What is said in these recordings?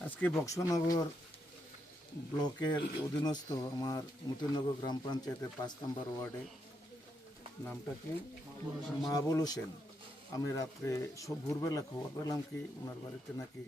আজকে বক্সনগর ব্লকের অধীনস্থ আমার মতিনগর গ্রাম পঞ্চায়েতের পাঁচ নম্বর ওয়ার্ডে নামটা কি? মাহবুল হোসেন। আমি রাত্রে সব ভোরবেলা খবর পেলাম কি ওনার বাড়িতে নাকি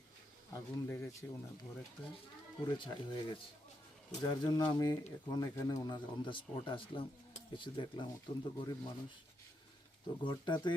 আগুন লেগেছে ওনার ঘর একটা পুরে ছাই হয়ে গেছে। তো যার জন্য আমি এখন এখানে ওনার অন দ্য স্পট আসলাম, এসে দেখলাম অত্যন্ত গরিব মানুষ। তো ঘরটাতে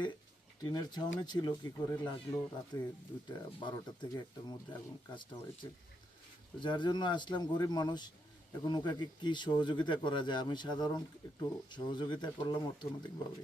টিনের ছাউনি ছিল, কি করে লাগল? রাতে দুইটা, বারোটা থেকে একটার মধ্যে আগুন কাজটা হয়েছে। তো যার জন্য আসলাম গরিব মানুষ। এখন ওকে কি সহযোগিতা করা যায়? আমি সাধারণ একটু সহযোগিতা করলাম অর্থনৈতিকভাবে।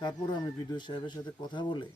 তারপরে আমি বিডিও সাহেবের সাথে কথা বলে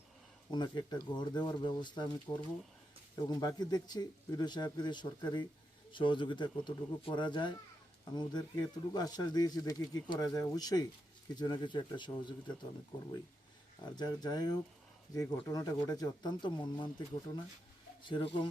ওনাকে একটা ঘর দেওয়ার ব্যবস্থা আমি করব এবং বাকি দেখছি বিডিও সাহেবকে দিয়ে সরকারি সহযোগিতা কতটুকু করা যায়। আমি ওদেরকে এতটুকু আশ্বাস দিয়েছি, দেখি কি করা যায়। অবশ্যই কিছু না কিছু একটা সহযোগিতা তো আমি করবই। আর যা, যাই হোক, যে ঘটনাটা ঘটেছে অত্যন্ত মর্মান্তিক ঘটনা। সেরকম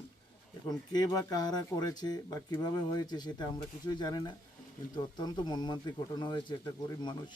এখন কে বা কাহারা করেছে বা কীভাবে হয়েছে সেটা আমরা কিছুই জানি না, কিন্তু অত্যন্ত মর্মান্তিক ঘটনা হয়েছে একটা গরিব মানুষ।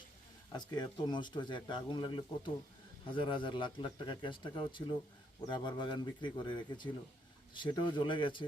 আজকে এত নষ্ট হয়েছে, একটা আগুন লাগলে কত হাজার হাজার লাখ লাখ টাকা ক্যাশ টাকাও ছিল রাবার বাগান বিক্রি করে রেখেছিল। সেটাও জ্বলে গেছে।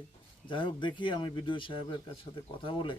যাই হোক, দেখি আমি বিডিও সাহেবের কাছ সাথে কথা বলে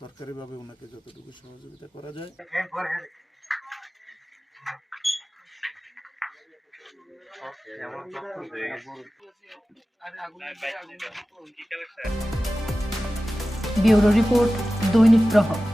সরকারিভাবে ওনাকে যতটুকু সহযোগিতা করা যায়। ব্যুরো রিপোর্ট দৈনিক প্রহর।